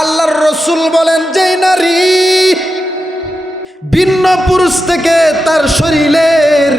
আল্লাহর রসুল বলেন যে নারী ভিন্ন পুরুষ থেকে তার শরীরের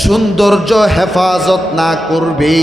সৌন্দর্য হেফাজত না করবে,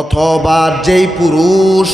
অথবা যেই পুরুষ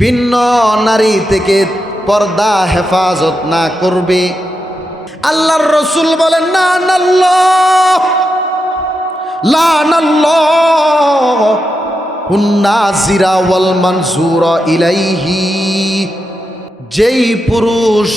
ভিন্ন নারী থেকে পর্দা হেফাজত না করবে। আল্লাহর রসুল বলেন, না নাল্লাহ লানাল্লাহ ইলাইহি। যেই পুরুষ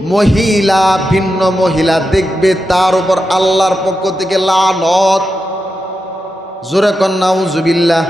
মহিলা, ভিন্ন মহিলা দেখবে, তার উপর আল্লাহর পক্ষ থেকে লানত। জোরে কন্যাউজুবিল্লাহ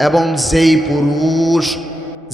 এবং যেই পুরুষ,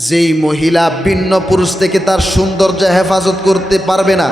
যেই মহিলা ভিন্ন পুরুষ থেকে তার সৌন্দর্য হেফাজত করতে পারবে না।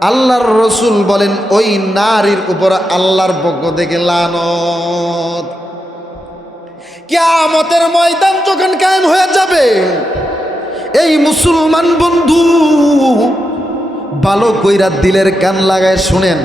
আল্লাহর রসুল বলেন, ওই নারীর উপর আল্লাহর পক্ষ থেকে লানত। কিয়ামতের ময়দান যখন কায়েম হয়ে যাবে, এই মুসলমান বন্ধু ভালো কইরা দিলের কান লাগায় শুনেন,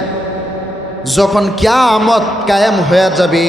যখন কেয়ামত কায়েম হয়ে যাবে,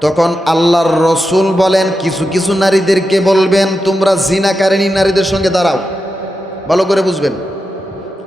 তখন আল্লাহর রসুল বলেন, কিছু কিছু নারীদেরকে বলবেন, তোমরা জিনাকারিনী নারীদের সঙ্গে দাঁড়াও। ভালো করে বুঝবেন।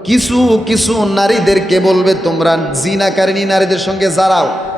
কিছু কিছু নারীদেরকে বলবে, তোমরা জিনাকারিনী নারীদের সঙ্গে দাঁড়াও।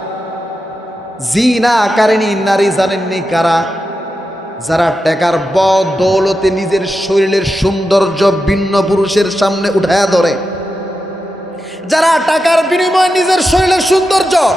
জিনাকারিনী নারী জানেননি কারা? যারা টেকার বদৌলতে নিজের শরীরের সৌন্দর্য ভিন্ন পুরুষের সামনে উঠায়া ধরে। যারা টাকার বিনিময়ে নিজের শরীরের সৌন্দর্য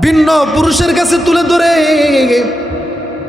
ভিন্ন পুরুষের কাছে তুলে ধরে।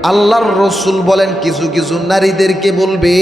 আল্লাহর রসুল বলেন, কিছু কিছু নারীদেরকে বলবে,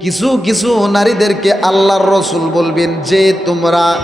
কিছু কিছু নারীদেরকে আল্লাহর রসুল বলবেন যে তোমরা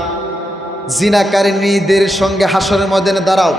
জিনাকারিনীদের সঙ্গে হাসরের ময়দানে দাঁড়াও।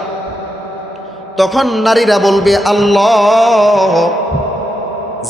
তখন নারীরা বলবে, আল্লাহ,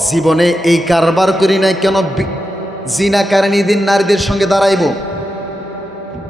জীবনে এই কারবার করি নাই কেন জিনাকারিনীদের নারীদের সঙ্গে দাঁড়াইব?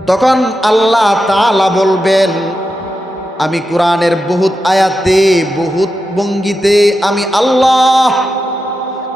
তখন আল্লাহ তাআলা বলবেন, আমি কোরআনের বহুত আয়াতে, বহুত ভঙ্গিতে আমি আল্লাহ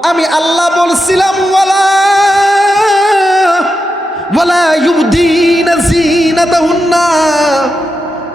আমি আল্লাহ বলছিলাম, ওয়ালা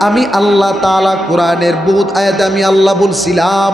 আমি আল্লাহ তাআলা কোরআনের বহুত আয়াতে আমি আল্লাহ বলছিলাম,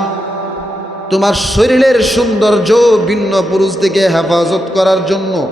তোমার শরীরের সৌন্দর্য ভিন্ন পুরুষ থেকে হেফাজত করার জন্য।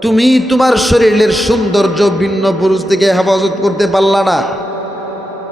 তুমি তোমার শরীরের সৌন্দর্য ভিন্ন পুরুষ থেকে হেফাজত করতে পারলা না।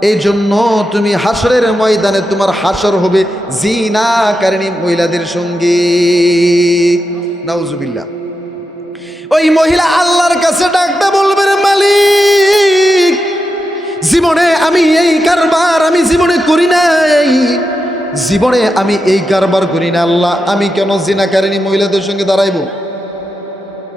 এই জন্য তুমি হাসরের ময়দানে তোমার হাসর হবে জিনা কারিনী মহিলাদের সঙ্গে। নাউজুবিল্লাহ। ওই মহিলা আল্লাহর কাছে ডাকতে বলবেন মালিক, জীবনে আমি এই কারবার আমি জীবনে করি নাই। জীবনে আমি এই কারবার করি না, আল্লাহ, আমি কেন জিনাকারিনী মহিলাদের সঙ্গে দাঁড়াইব?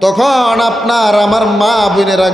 তখন আপনার আমার মা বোনেরা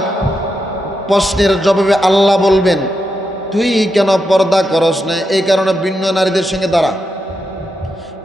প্রশ্নের জবাবে আল্লাহ বলবেন, তুই কেন পর্দা করস না? এই কারণে ভিন্ন নারীদের সঙ্গে দাঁড়া।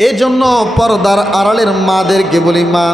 এই জন্য পর্দার আড়ালের মাদেরকে বলি, মা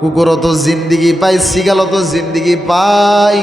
কুকুরও তো জিন্দিগি পাই, সিগালও তো জিন্দিগি পাই।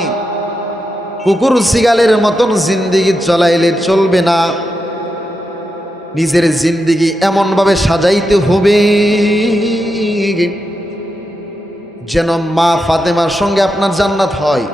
কুকুর সিগালের মতন জিন্দিগি চলাইলে চলবে না। নিজের জিন্দিগি এমনভাবে সাজাইতে হবে। যেন মা ফাতেমার সঙ্গে আপনার জান্নাত হয়।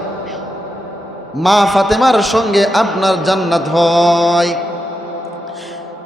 মা ফাতেমার সঙ্গে আপনার জান্নাত হয়।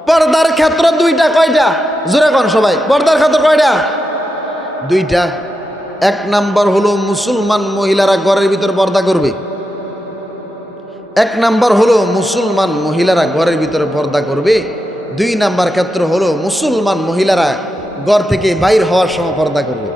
পর্দার ক্ষেত্র দুইটা কয়টা? জোরে কন সবাই। পর্দার ক্ষেত্র কয়টা? দুইটা। এক নাম্বার হলো মুসলমান মহিলারা ঘরের ভিতর পর্দা করবে। এক নাম্বার হলো মুসলমান মহিলারা ঘরের ভিতরে পর্দা করবে। দুই নাম্বার ক্ষেত্র হলো মুসলমান মহিলারা ঘর থেকে বাইর হওয়ার সময় পর্দা করবে।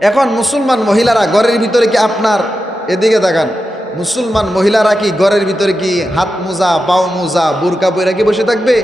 এখন মুসলমান মহিলারা ঘরের ভিতরে কি আপনার? এদিকে দেখান মুসলমান মহিলারা কি ঘরের ভিতরে কি হাত মোজা, পাও মোজা, বুরকা বইরা কি বসে থাকবে?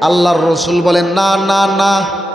আল্লাহর রসুল বলেন, না না না।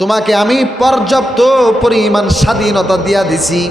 তোমাকে আমি পর্যাপ্ত পরিমাণ স্বাধীনতা দিয়া দিছি।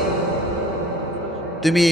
তুমি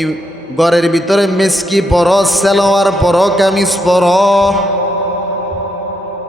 ঘরের ভিতরে মেসকি পরো, সেলোয়ার পরো, কামিজ পরো।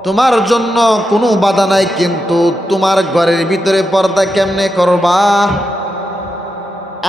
তোমার জন্য কোনো বাধা নাই, কিন্তু তোমার ঘরের ভিতরে পর্দা কেমনে করবা?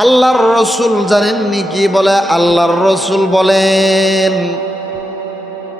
আল্লাহর রসুল জানেননি কি বলে? আল্লাহর রসুল বলেন,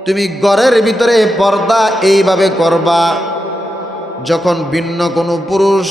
তুমি ঘরের ভিতরে পর্দা এইভাবে করবা। যখন ভিন্ন কোনো পুরুষ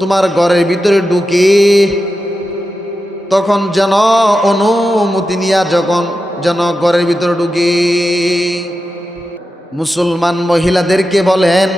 তোমার ঘরের ভিতরে ঢুকে, তখন যেন অনুমতি নিয়া যখন যেন ঘরের ভিতরে ঢুকে। মুসলমান মহিলাদেরকে বলেন,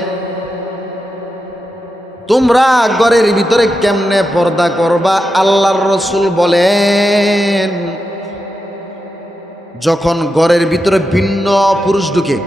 তোমরা ঘরের ভিতরে কেমনে পর্দা করবা? আল্লাহর রসুল বলেন, যখন ঘরের ভিতরে ভিন্ন পুরুষ ঢুকে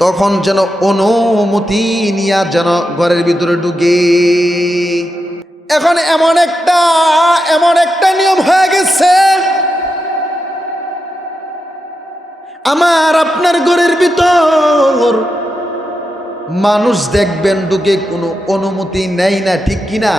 তখন যেন অনুমতি নিয়া যেন ঘরের ভিতরে ঢুকে। এখন এমন একটা এমন একটা নিয়ম হয়ে গেছে। আমার আপনার ঘরের ভিতর মানুষ দেখবেন ঢুকে কোনো অনুমতি নেয় না, ঠিক কিনা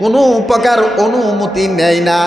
কোনো প্রকার অনুমতি নেয় না।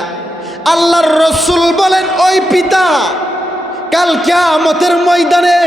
আল্লাহর রসুল বলেন, ওই পিতা কাল কিয়ামতের ময়দানে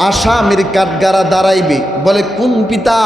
আসামির কাঠগাড়া দাঁড়াইবে। বলে, কোন পিতা?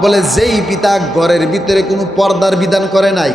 বলে, যেই পিতা ঘরের ভিতরে কোনো পর্দার বিধান করে নাই।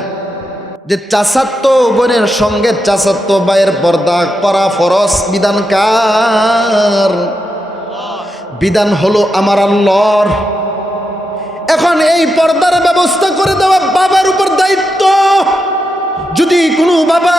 যে চাচাত্ত বোনের সঙ্গে চাচাত্ত ভাইয়ের পর্দা করা ফরস বিধান কার? বিধান হলো আমার আল্লাহর। এখন এই পর্দার ব্যবস্থা করে দেওয়া বাবার উপর দায়িত্ব। যদি কোনো বাবা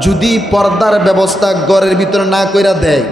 যদি পর্দার ব্যবস্থা ঘরের ভিতরে না কইরা দেয়,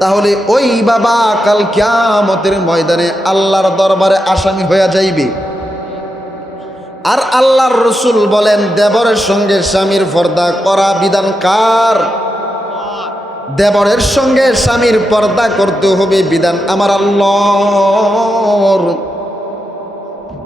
তাহলে ওই বাবা কাল কিয়ামতের ময়দানে আল্লাহর দরবারে আসামি হইয়া যাইবে। আর আল্লাহর রসুল বলেন, দেবরের সঙ্গে স্বামীর পর্দা করা বিধান কার? দেবরের সঙ্গে স্বামীর পর্দা করতে হবে বিধান আমার আল্লাহর।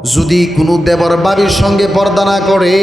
যদি কোনো দেবর বাবির সঙ্গে পর্দা না করে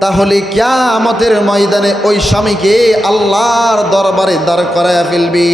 তাহলে কিয়ামতের ময়দানে ওই স্বামীকে আল্লাহর দরবারে দাঁড় করাইয়া ফেলবি।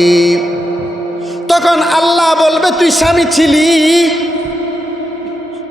তখন আল্লাহ বলবে, তুই স্বামী ছিলি?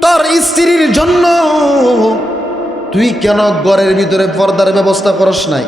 তোর স্ত্রীর জন্য তুই কেন ঘরের ভিতরে পর্দার ব্যবস্থা করস নাই?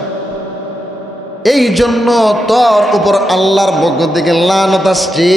এই জন্য তোর উপর আল্লাহর পক্ষ থেকে লানত আসছে।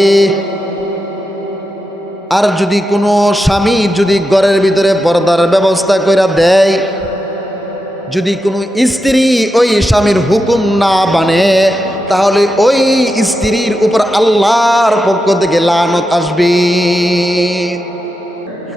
আর যদি কোনো স্বামী যদি ঘরের ভিতরে পর্দার ব্যবস্থা কইরা দেয় যদি কোনো স্ত্রী ওই স্বামীর হুকুম না বানে তাহলে ওই স্ত্রীর উপর আল্লাহর পক্ষ থেকে লানত আসবে।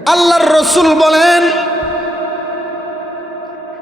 আল্লাহর রসুল বলেন,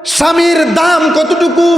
স্বামীর দাম কতটুকু?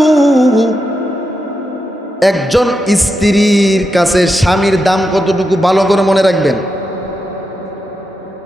একজন স্ত্রীর কাছে স্বামীর দাম কতটুকু ভালো করে মনে রাখবেন?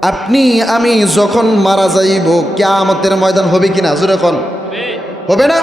আপনি, আমি যখন মারা যাইব, কেয়ামতের ময়দান হবে কিনা? যখন হবে না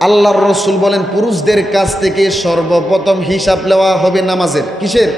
আল্লাহর রসুল বলেন পুরুষদের কাছ থেকে সর্বপ্রথম হিসাব নেওয়া হবে নামাজের কিসের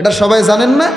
এটা সবাই জানেন না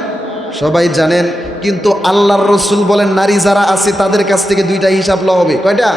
সবাই জানেন কিন্তু আল্লাহর রসুল বলেন নারী যারা আছে তাদের কাছ থেকে দুইটা হিসাব লওয়া হবে কয়টা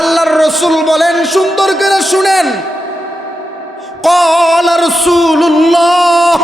আল্লাহর রসুল বলেন সুন্দর করে শুনেন قال رسول الله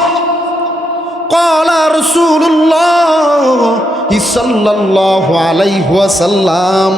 قال رسول الله صلى الله عليه وسلم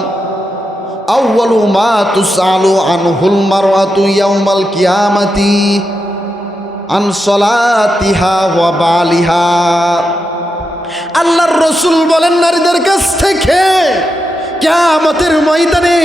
আউ্বালু মা তুসালু আনহুল মারওয়াতু ইয়াউমাল কিয়ামাতি আন সলাতিহা ওয়া বালিহা। আল্লাহর রসুল বলেন নারীদের কাছ থেকে কিয়ামতের ময়দানে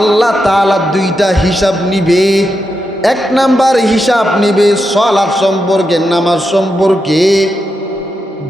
আল্লাহ তাআলা দুইটা হিসাব নিবে। এক নাম্বার হিসাব নিবে সলাদ সম্পর্কে, নামাজ সম্পর্কে।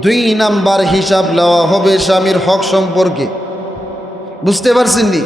দুই নাম্বার হিসাব নেওয়া হবে স্বামীর হক সম্পর্কে। বুঝতে পারছেন নি?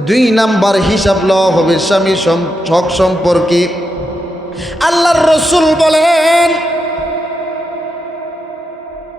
দুই নাম্বার হিসাব লওয়া হবে স্বামীর সম- হক সম্পর্কে। আল্লাহর রসুল বলেন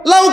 লা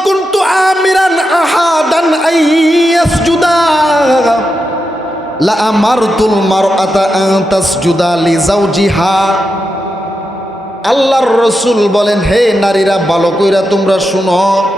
আল্লাহর রসুল বলেন, হে নারীরা, ভালো কইরা তোমরা শুনো।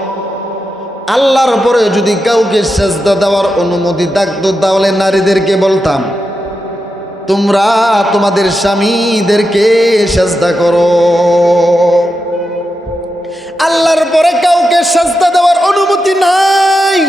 আল্লাহর পরে যদি কাউকে সেজদা দেওয়ার অনুমতি থাকতো, তাহলে নারীদেরকে বলতাম, তোমরা তোমাদের স্বামীদেরকে সেজদা করো। আল্লাহর পরে কাউকে সেজদা দেওয়ার অনুমতি নাই।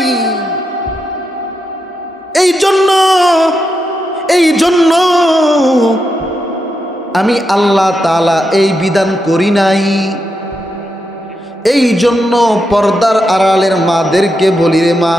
এই জন্য এই জন্য আমি আল্লাহ তালা এই বিধান করি নাই। এই জন্য পর্দার আড়ালের মাদেরকে বলি রে মা,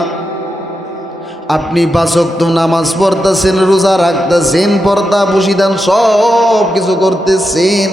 আপনি বাসক্ত নামাজ পড়তেছেন, রোজা রাখতেছেন, পর্দা বসিদান সব কিছু করতেছেন,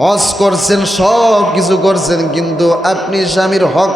হজ করছেন, সব কিছু করছেন, কিন্তু আপনি স্বামীর হক,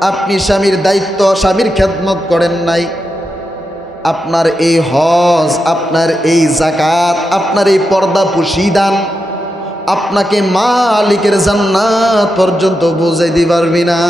আপনি স্বামীর দায়িত্ব, স্বামীর খেদমত করেন নাই। আপনার এই হজ, আপনার এই জাকাত আপনার এই পর্দা, পুশিদান আপনাকে মালিকের জান্নাত পর্যন্ত বুঝাইতে পারবি না।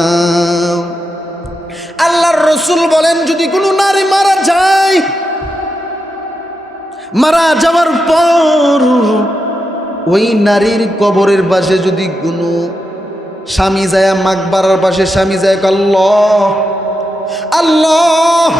আল্লাহর রসুল বলেন, যদি কোনো নারী মারা যায়, মারা যাওয়ার পর ওই নারীর কবরের পাশে যদি কোনো স্বামী যায়, মাকবারার পাশে স্বামী যায় আল্লাহ আল্লাহ,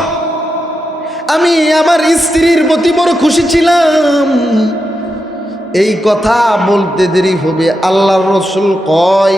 আমি আমার স্ত্রীর প্রতি বড় খুশি ছিলাম। এই কথা বলতে দেরি হবে। আল্লাহর রসুল কয়,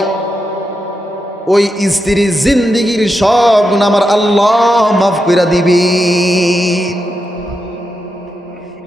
ওই স্ত্রীর জিন্দিগির সব গুণ আমার আল্লাহ মাফ করে দিবেন।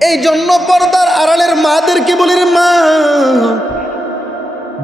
এই জন্য পর্দার আড়ালের মাদেরকে বলি মা,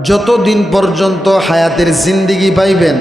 যতদিন পর্যন্ত হায়াতের জিন্দিগি পাইবেন,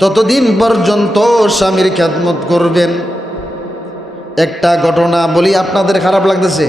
ততদিন পর্যন্ত স্বামীর খ্যাতমত করবেন। একটা ঘটনা বলি, আপনাদের খারাপ লাগতেছে?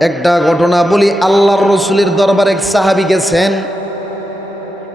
একটা ঘটনা বলি, আল্লাহর রসুলের দরবার এক সাহাবি গেছেন।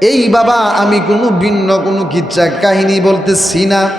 এই বাবা, আমি কোনো ভিন্ন কোনো কিচ্ছা কাহিনী বলতেছি না।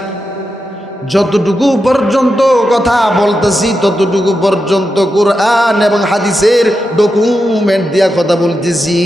যতটুকু পর্যন্ত কথা বলতেছি, ততটুকু পর্যন্ত কোরআন এবং হাদিসের ডকুমেন্ট দিয়া কথা বলতেছি।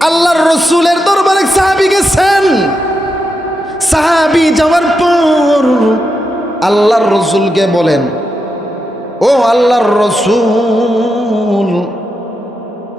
আল্লাহর রসুলের দরবারে সাহাবি গেছেন। সাহাবি যাওয়ার পর আল্লাহর রসুলকে বলেন ও আল্লাহর রসুল,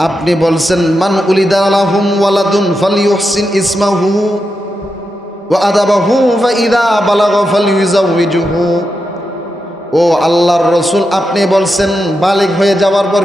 আপনি বলছেন, মান উলিদা ওয়ালাদুন ফালিউহসিন ইসমাহু ও আদাবাহু, ফাইদা বালাগ ফালিউজাউইজুহু। ও আল্লাহর রসুল, আপনি বলছেন বালেক হয়ে যাওয়ার পর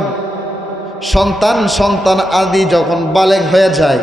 সন্তান সন্তান আদি যখন বালেক হয়ে যায়,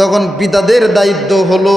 তখন পিতাদের দায়িত্ব হলো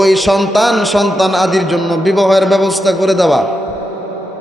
ওই সন্তান সন্তান আদির জন্য বিবাহের ব্যবস্থা করে দেওয়া।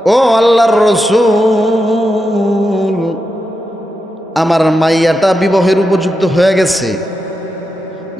ও আল্লাহর রসুল, আমার মাইয়াটা বিবাহের উপযুক্ত হয়ে গেছে।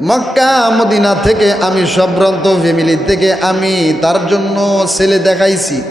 মক্কা, মদিনা থেকে আমি সম্ভ্রান্ত ফ্যামিলি থেকে আমি তার জন্য ছেলে দেখাইছি।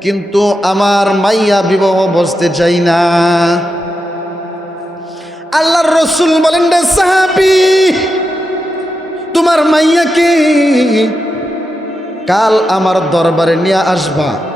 কিন্তু আমার মাইয়া বিবাহ বসতে চাই না। আল্লাহর রসুল বলেন তোমার মাইয়াকে কাল আমার দরবারে নিয়ে আসবা।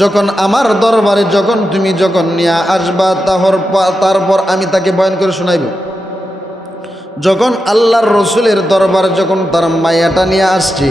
যখন আমার দরবারে যখন তুমি যখন নিয়ে আসবা, তাহর তারপর আমি তাকে বয়ন করে শোনাইব। যখন আল্লাহর রসুলের দরবারে যখন তার মায়াটা নিয়ে আসছে,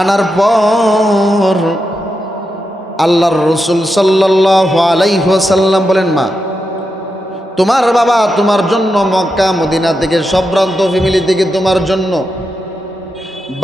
আনার পর আল্লাহর রসুল সাল্লাহ আলাইসাল্লাম বলেন, মা, তোমার বাবা তোমার জন্য মক্কা, মদিনা থেকে সম্ভ্রান্ত ফ্যামিলি থেকে তোমার জন্য,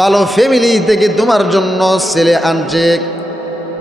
ভালো ফ্যামিলি থেকে তোমার জন্য ছেলে আনছে।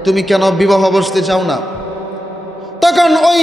তুমি কেন বিবাহ বসতে চাও না? তখন ওই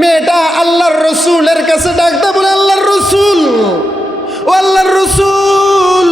মেয়েটা আল্লাহর রসুলের কাছে ডাকতে বলে, আল্লাহর রসুল, ও আল্লাহর রসুল,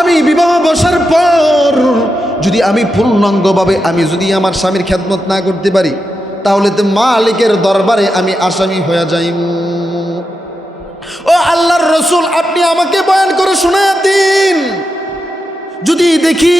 আমি বিবাহ বসার পর যদি আমি পূর্ণাঙ্গভাবে আমি যদি আমার স্বামীর খ্যাতমত না করতে পারি, তাহলে তো মালিকের দরবারে আমি আসামি হয়ে যাই ও আল্লাহর রসুল, আপনি আমাকে বয়ান করে শোনা দিন। যদি দেখি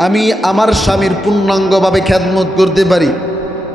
আমি আমার স্বামীর পূর্ণাঙ্গভাবে খ্যাতমত করতে পারি।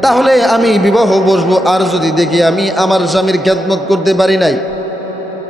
তাহলে আমি বিবাহ বসবো, আর যদি দেখি আমি আমার স্বামীর খ্যাতমত করতে পারি নাই,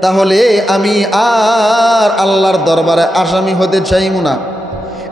তাহলে আমি আর আল্লাহর দরবারে আসামি হতে চাইব না।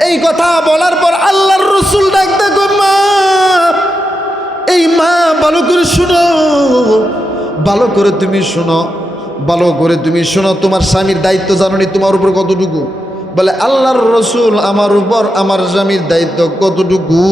এই কথা বলার পর আল্লাহর রসুল ডাক, দেখো মা, এই মা, ভালো করে শুনো, ভালো করে তুমি শোনো, ভালো করে তুমি শোনো, তোমার স্বামীর দায়িত্ব জানি তোমার উপর কতটুকু? বলে, আল্লাহর রসুল আমার উপর আমার স্বামীর দায়িত্ব কতটুকু?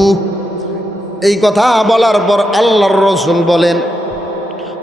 এই কথা বলার পর আল্লাহর রসুল বলেন,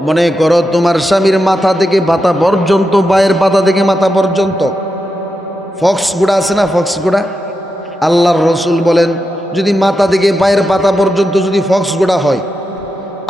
মনে করো তোমার স্বামীর মাথা থেকে পাতা পর্যন্ত, বায়ের পাতা থেকে মাথা পর্যন্ত, ফক্স গুড়া আছে না ফক্স গুড়া? আল্লাহর রসুল বলেন, যদি মাথা থেকে পায়ের পাতা পর্যন্ত যদি ফক্স গোড়া হয়,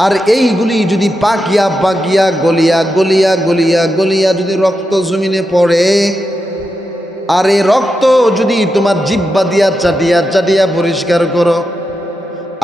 আর এইগুলি যদি পাকিয়া পাকিয়া গলিয়া গলিয়া গলিয়া গলিয়া যদি রক্ত জমিনে পড়ে আর এই রক্ত যদি তোমার জিব্বা দিয়া চাটিয়া চাটিয়া পরিষ্কার করো।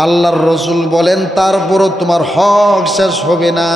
আল্লাহর রসুল বলেন, তারপরও তোমার হক শেষ হবে না।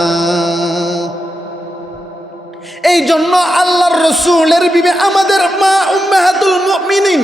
এই জন্য আল্লাহর রসুলের বিবে আমাদের মা উম্মাহাতুল মুমিনিন।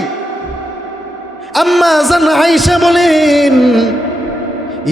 আম্মা জান আয়েশা বলেন,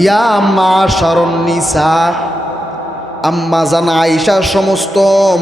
ইয়া মা শরণ নিসা। আম্মা জান আয়েশা, সমস্ত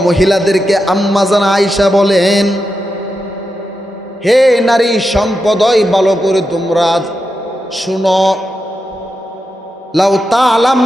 মহিলাদেরকে আম্মা জান আয়েশা বলেন হে নারী সম্পদয় ভালো করে তোমরা শুনো। লাউ তালাম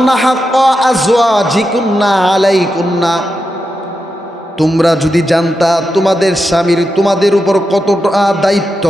তোমরা যদি জানতা তোমাদের স্বামীর তোমাদের উপর কতটা দায়িত্ব,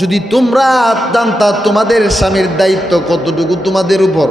যদি তোমরা জানতা তোমাদের স্বামীর দায়িত্ব কতটুকু তোমাদের উপর,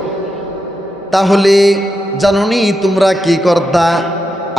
তাহলে জাননি তোমরা কি করতা?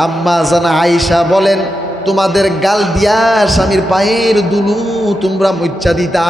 আম্মা জানা আয়েশা বলেন তোমাদের গাল দিয়া স্বামীর পায়ের দুলু তোমরা মুচ্ছা দিতা।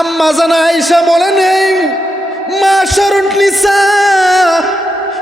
আম্মা জানা আয়েশা বলেন এই মা শরণ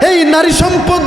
এই নারী সম্পদ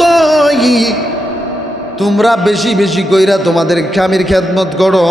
তোমরা বেশি বেশি কইরা তোমাদের স্বামীর খেদমত করো।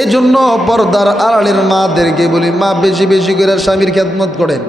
এই জন্য পর্দার আড়ালের মাদেরকে বলি, মা বেশি বেশি করে স্বামীর খেদমত করেন।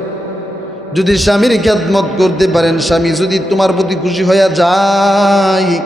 যদি স্বামীর খেদমত করতে পারেন, স্বামী যদি তোমার প্রতি খুশি হইয়া যায়,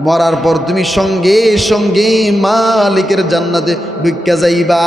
মরার পর তুমি সঙ্গে সঙ্গে মালিকের জান্নাতে ঢুকা যাইবা।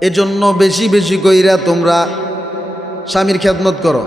এজন্য বেশি বেশি কইরা তোমরা স্বামীর খেদমত করো।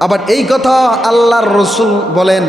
আবার এই কথা আল্লাহর রসুল বলেন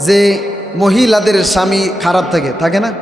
যে, মহিলাদের স্বামী খারাপ থাকে থাকে না?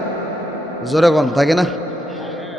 জোরে কন থাকে না?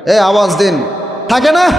এ, আওয়াজ দিন। থাকে না?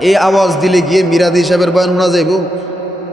এই আওয়াজ দিলে গিয়ে মিরাদি সাহেবের বয়ান শোনা যাইব?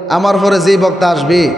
আমার পরে যেই বক্তা আসবে,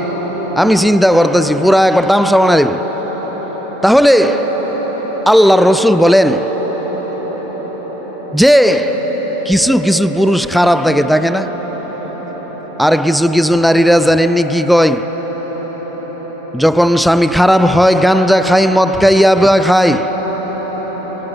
আমি চিন্তা করতেছি, পুরা একবার তামসা বানা দেব। তাহলে আল্লাহর রসুল বলেন, যে কিছু কিছু পুরুষ খারাপ থাকে থাকে না? আর কিছু কিছু নারীরা জানেননি কি কয়? যখন স্বামী খারাপ হয়, গাঞ্জা খাই মদ খাই ইয়াবা খায়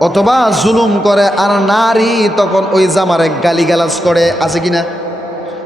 অথবা জুলুম করে আর নারী তখন ওই জামারে এক গালি গালাজ করে, আছে কিনা?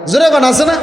জোরে কোন, আছে না?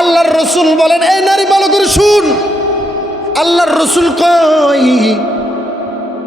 আল্লাহর রসুল বলেন, এই নারী, ভালো করে শুন। আল্লাহর রসুল কয়,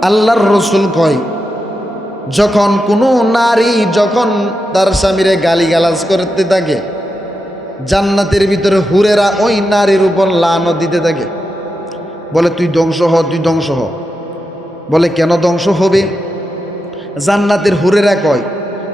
আল্লাহর রসুল কয়, যখন কোনো নারী যখন তার স্বামীরে গালি গালাজ করতে থাকে, জান্নাতের ভিতরে হুরেরা ওই নারীর উপর লানত দিতে থাকে। বলে, তুই ধ্বংস হ, তুই ধ্বংস হ। বলে, কেন ধ্বংস হবে? জান্নাতের হুরেরা কয়,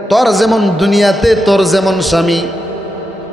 তোর যেমন দুনিয়াতে, তোর যেমন স্বামী।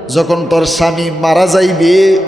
যখন তোর স্বামী মারা যাইবে,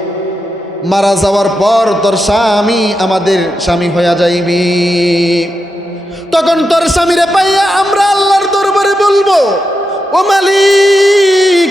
মারা যাওয়ার পর তোর স্বামী আমাদের স্বামী হইয়া যাইবে। তখন তোর স্বামীরে পাইয়া আমরা আল্লাহর দরবারে বলব, ও মালিক,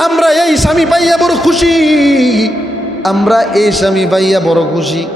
আমরা এই স্বামী পাইয়া বড় খুশি। আমরা এই স্বামী পাইয়া বড় খুশি।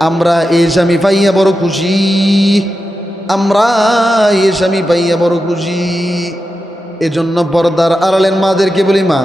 আমরা এই স্বামী পাইয়া বড় খুশি। আমরা এই স্বামী পাইয়া বড় খুশি। এজন্য পর্দার আড়ালের মাদেরকে বলি, মা,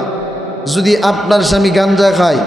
যদি আপনার স্বামী গাঞ্জা খায়,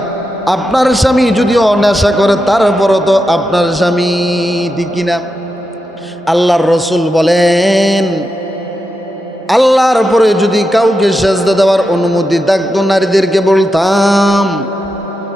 আপনার স্বামী যদি অনেশা করে, তারপরও তো আপনার স্বামী ঠিক কিনা? আল্লাহর রসুল বলেন, আল্লাহর পরে যদি কাউকে সেজদা দেওয়ার অনুমতি থাকতো নারীদেরকে বলতাম,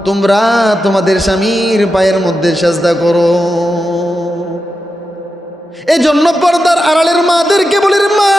তোমরা তোমাদের স্বামীর পায়ের মধ্যে সেজদা করো। এই জন্য পর্দার আড়ালের মাদেরকে বলে রে মা,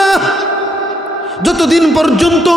যতদিন পর্যন্ত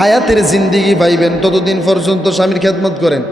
হায়াতের জিন্দিগি পাইবেন, ততদিন পর্যন্ত স্বামীর খেদমত করেন।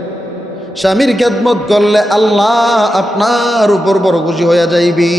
স্বামীর খেদমত করলে আল্লাহ আপনার উপর বড় খুশি হইয়া যাইবে।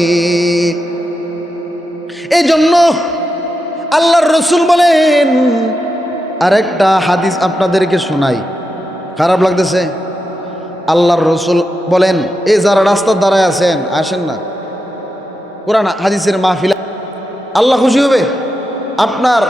এই জন্য আল্লাহর রসুল বলেন, আরেকটা হাদিস আপনাদেরকে শোনাই। খারাপ লাগতেছে? আল্লাহর রসুল বলেন এই যারা রাস্তার দ্বারায় আছেন, আসেন না। কোরআন হাদিসের মাহফিল। আল্লাহ খুশি হবে? আপনার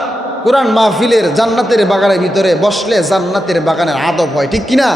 কোরআন মাহফিলের জান্নাতের বাগানের ভিতরে বসলে জান্নাতের বাগানের আদব হয়, ঠিক কিনা?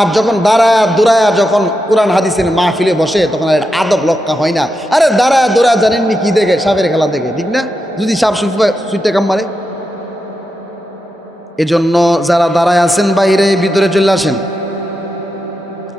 আর যখন দাঁড়ায় দৌড়ায়া যখন কোরআন হাদিসের মাহফিলে বসে, তখন আর আদব লক্কা হয় না। আরে দাঁড়ায় দৌড়ায় জানেননি কি দেখে? সাপের খেলা দেখে, ঠিক না? যদি সাপ সুইটে কাম মারে। এজন্য যারা দাঁড়ায় আছেন, বাইরে ভিতরে চলে আসেন।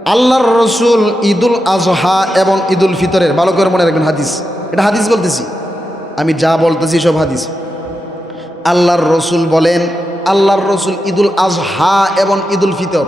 আল্লাহর রসুল ঈদুল আজহা এবং ঈদুল ফিতরের, ভালো করে মনে রাখবেন হাদিস। এটা হাদিস বলতেছি। আমি যা বলতেছি সব হাদিস। আল্লাহর রসুল বলেন, আল্লাহর রসুল ঈদুল আজহা এবং ঈদুল ফিতর।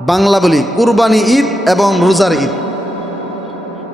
বাংলা বলি, কুরবানি ঈদ এবং রোজার ঈদ।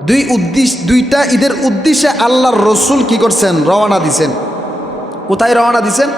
দুই উদ্দেশ্য দুইটা ঈদের উদ্দেশ্যে আল্লাহর রসুল কি করছেন? রওনা দিছেন। কোথায় রওনা দিছেন?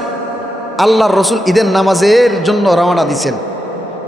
আল্লাহর রসুল ঈদের নামাজের জন্য রওনা দিছেন।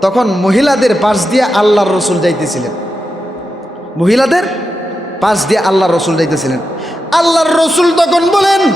তখন মহিলাদের পাশ দিয়ে আল্লাহর রসুল যাইতেছিলেন। মহিলাদের পাশ দিয়ে আল্লাহর রসুল যাইতেছিলেন। আল্লাহর রসুল তখন বলেন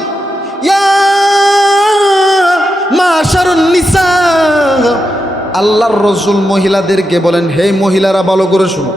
আল্লাহর রসুল মহিলাদেরকে বলেন, হে মহিলারা, ভালো করে শুনো।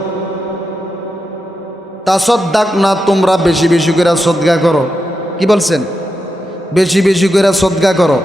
তা সদ্দাক না, তোমরা বেশি বেশি করে সদ্গা করো। কি বলছেন? বেশি বেশি করে সদ্গা করো।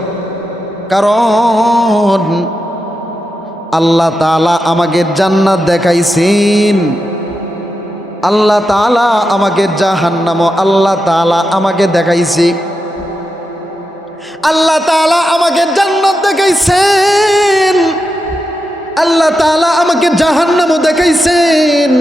কারণ আল্লাহ তালা আমাকে জান্নাত দেখাইছেন। আল্লাহ তালা আমাকে জাহান্নাম আল্লাহ তালা আমাকে দেখাইছে। আল্লাহ তালা আমাকে জান্নাত দেখাইছেন। আল্লাহ তালা আমাকে জাহান্নামও দেখাইছেন।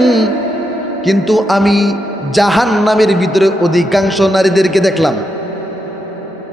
কিন্তু আমি জাহান্নামের ভিতরে অধিকাংশ নারীদেরকে দেখলাম।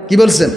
কি বলছেন?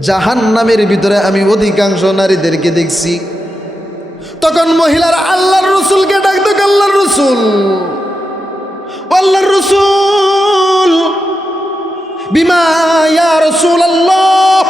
জাহান্নামের ভিতরে আমি অধিকাংশ নারীদেরকে দেখছি। তখন মহিলারা আল্লাহর রসুলকে ডাকতো আল্লাহর রসুল? আল্লাহর রসুল। বিমা ইয়া রসুল আল্লাহ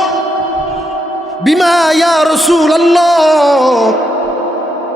বিমা ইয়া রসুল আল্লাহ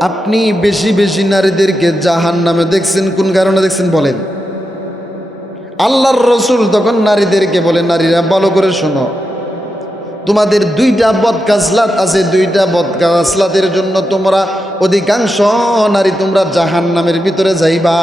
আপনি বেশি বেশি নারীদেরকে জাহান নামে দেখছেন, কোন কারণে দেখছেন বলেন? আল্লাহর রসুল তখন নারীদেরকে বলে, নারীরা ভালো করে শোনো। তোমাদের দুইটা বদকাসলাত আছে, দুইটা বদকাসলাতের জন্য তোমরা অধিকাংশ নারী তোমরা জাহান নামের ভিতরে যাইবা।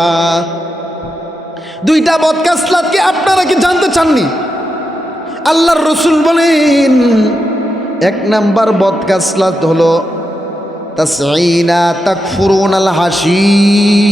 দুইটা বদকাসলাতকে আপনারা কি জানতে চাননি? আল্লাহর রসুল বলেন, এক নাম্বার বদকাসলাত হলো, তাসঈনা তাকফুরুন আল হাসির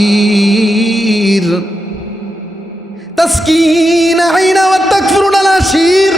তাসকিনা আইনা ওয়া তাকফুরুন আল হাসির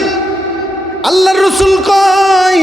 আল্লাহর রসুল কয়,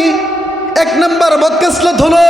এক নাম্বার বদকাসলাত হলো,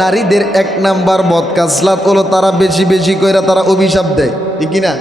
নারীদের এক নাম্বার বদকাসলাত হলো, তারা বেশি বেশি কইরা তারা অভিশাপ দেয়, ঠিক না?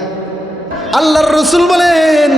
আল্লাহর রসুল বলেন,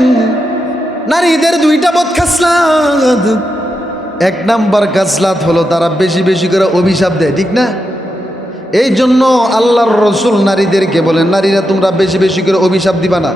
নারীদের দুইটা বদকাসলাত, এক নাম্বার কাজলাত হলো, তারা বেশি বেশি করে অভিশাপ দেয়, ঠিক না? এই জন্য আল্লাহর রসুল নারীদেরকে বলেন, নারীরা তোমরা বেশি বেশি করে অভিশাপ দিবা না।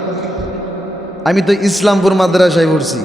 আমি তো ইসলামপুর মাদ্রাসায় পড়ছি।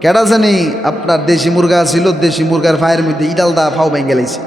কেডা জানি আপনার দেশি মুরগা ছিল দেশি মুরগার ফায়ের মধ্যে ইডাল দা ফাও ভেঙে গেলাইছে।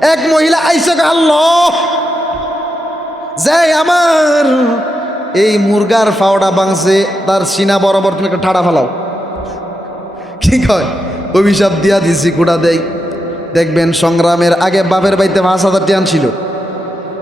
এক মহিলা আইসে আল্লাহ! যাই আমার, এই মুরগার ফাওড়া বাংছে তার সিনা বরাবর তুমি একটা ঠাড়া ফালাও। কি কয়? অভিশাপ দিয়া দিছি, কুড়া দেয় দেখবেন সংগ্রামের আগে বাপের বাড়িতে পাঁচ হাজার টিয়ান ছিল।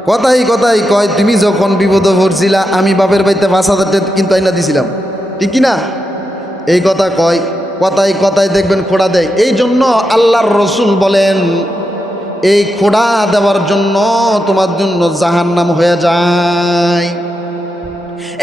কথাই কথাই কয়, তুমি যখন বিপদ ভরছিলা আমি বাপের বাড়িতে পাঁচ হাজার কিন্তু আইনা দিছিলাম। ঠিক কি না? এই কথা কয় কথাই কথাই দেখবেন খোড়া দেয়। এই জন্য আল্লাহর রসুল বলেন, এই খোড়া দেওয়ার জন্য তোমার জন্য জাহান্নাম হয়ে যায়।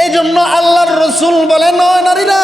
এই জন্য আল্লাহর রসুল বলেন নয় নারীরা,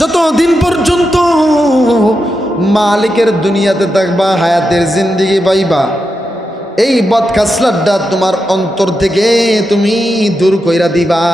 যতদিন পর্যন্ত মালিকের দুনিয়াতে থাকবা, হায়াতের জিন্দিগি পাইবা, এই বদখাসলাটা তোমার অন্তর থেকে তুমি দূর কইরা দিবা।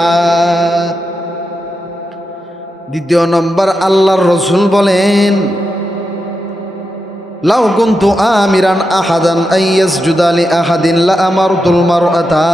দ্বিতীয় নম্বর আল্লাহর রসুল বলেন, লাউ কুন্তু আমিরান আহাদান আইয়াস জুদালি আহাদিন লা আমারতুল মারআতা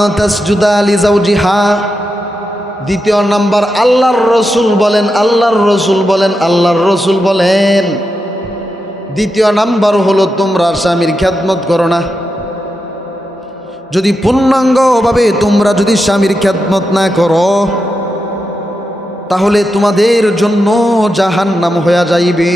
আতাস জুদালি জাওজিহা দ্বিতীয় নাম্বার আল্লাহর রসুল বলেন, আল্লাহর রসুল বলেন, আল্লাহর রসুল বলেন, দ্বিতীয় নাম্বার হলো তোমরা স্বামীর খ্যাতমত করো না। যদি পূর্ণাঙ্গভাবে তোমরা যদি স্বামীর খ্যাতমত না করো তাহলে তোমাদের জন্য জাহান নাম হইয়া যাইবে।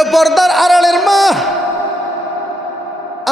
এ পর্দার আড়ালের মা,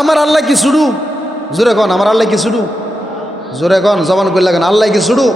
আমার আল্লাহ কি শুরু? জোরে কন, আমার আল্লাহ কি শুরু? জোরে কন, জবান করলে কেন আল্লাহ কি শুরু?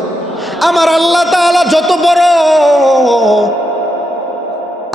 আমার আল্লাহ তাআলা যত বড়,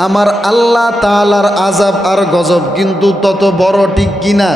আমার আল্লাহ তাআলার আজাব আর গজব কিন্তু তত বড় ঠিক কিনা?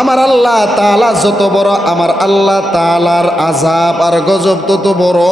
আমার আল্লাহ তালা যত বড়, আমার আল্লাহ তালার আজাব আর গজব তত বড়।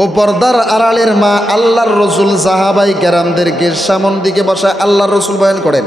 ও পর্দার আড়ালের মা আল্লাহর রসুল সাহাবাই কেরামদেরকে সামন দিকে বসায় আল্লাহর রসুল বয়ান করেন,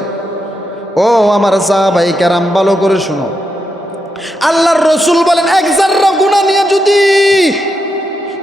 ও আমার জাহাবাই কেরাম, ভালো করে শুনো। আল্লাহর রসুল বলেন, এক জাররা গুণা নিয়ে যদি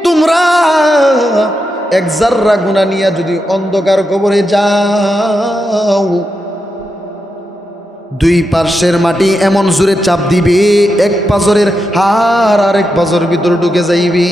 তোমরা, এক জাররা গুণা নিয়ে যদি অন্ধকার কবরে যাও দুই পার্শ্বের মাটি এমন জোরে চাপ দিবে, এক পাজরের হার আর এক পাজর ভিতরে ঢুকে যাইবে।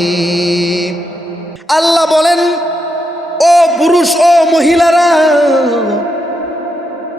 আল্লাহ বলেন, ও পুরুষ, ও মহিলারা,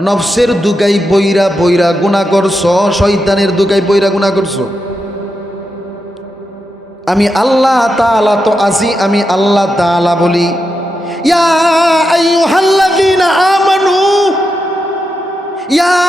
নফসের দুকাই বইরা বইরা গুণা করছ, শয়তানের দুকাই বইরা গুণা করছ। আমি আল্লাহ তালা তো আছি, আমি আল্লাহ তালা বলি, ইয়া আইয়ুহাল্লাযীনা আমানু ইয়া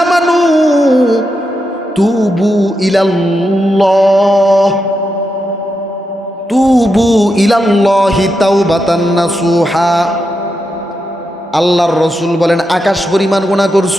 আমানু তুবু তুবু আল্লাহর রসুল বলেন, আকাশ পরিমাণ গুণা করছ।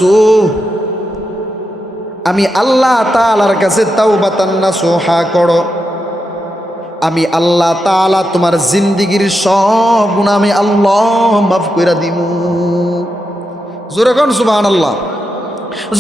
আমি আল্লাহ তালার কাছে তাও তাওবাতান নাসুহা করো। আমি আল্লাহ তালা তোমার জিন্দিগির সব গুণা আমি আল্লাহ মাফ কইরা দিমু। জোরে কোন সুবহানাল্লাহ?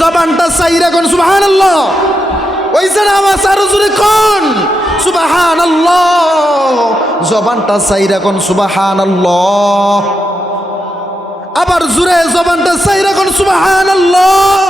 জবানটা চাইরা কোন সুবহানাল্লাহ? ওই যে আমার আরও জোরে কোন? সুবহানাল্লাহ। জবানটা চাইরা কোন সুবহানাল্লাহ। আবার জুড়ে জবানটা চাইরা কোন সুবহানাল্লাহ।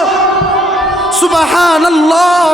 সুবহানাল্লাহ।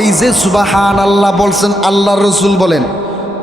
এই যে সুবাহান আল্লাহ বলছেন আল্লাহ রসুল বলেন,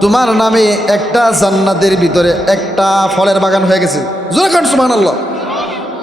তোমার নামে একটা জান্নাতের ভিতরে একটা ফলের বাগান হয়ে গেছে। জোরে কোন সুবহান আল্লাহ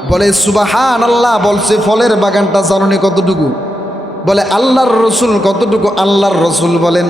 বলে সুবাহান আল্লাহ বলছে, ফলের বাগানটা জাননি কতটুকু? বলে, আল্লাহর রসুল কতটুকু আল্লাহর রসুল বলেন?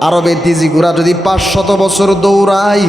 আরবে তিজি ঘোড়া যদি পাঁচশত বছর দৌড়াই,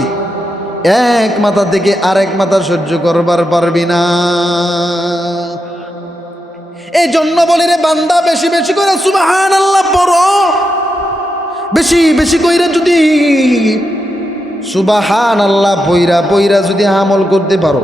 এক মাথা থেকে আরেক মাথা সহ্য করবার পারবি না। এই জন্য বলি রে বান্দা, বেশি বেশি করে সুবাহান আল্লাহ পড়ো। বেশি বেশি কইরা যদি সুবাহান আল্লাহ পইরা পইরা যদি আমল করতে পারো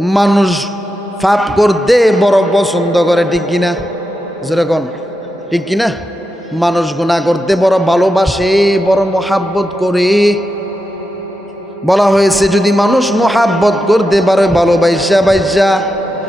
মানুষ ফাপ করতে বড় পছন্দ করে, ঠিক কিনা? যেরকম, ঠিক কিনা? মানুষ গুণা করতে বড় ভালোবাসে, বড় মহাব্বত করে। বলা হয়েছে, যদি মানুষ মহাব্বত করতে পারে, ভালোবাসা বাইসা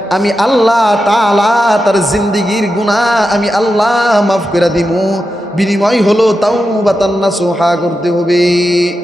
আমি আল্লাহ তালা তার জিন্দিগির গুণা আমি আল্লাহ মাফ করে দিমু। বিনিময় হলো তাও বা তান্না সোহা করতে হবে।